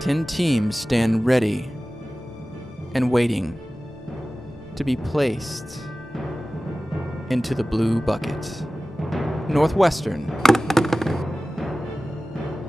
Ten teams stand ready and waiting to be placed into the blue bucket. Northwestern,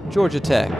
Georgia Tech,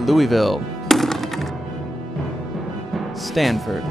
Louisville, Stanford,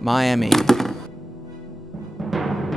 Miami,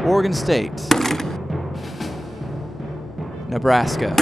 Oregon State, Nebraska,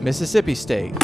Mississippi State,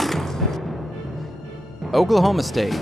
Oklahoma State,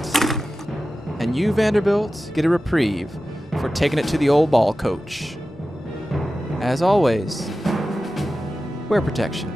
and you, Vanderbilt, get a reprieve for taking it to the old ball coach. As always, wear protection.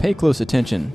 Pay close attention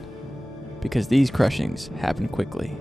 because these crushings happen quickly.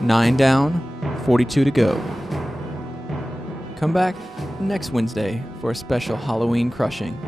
Nine down, 42 to go. Come back next Wednesday for a special Halloween crushing.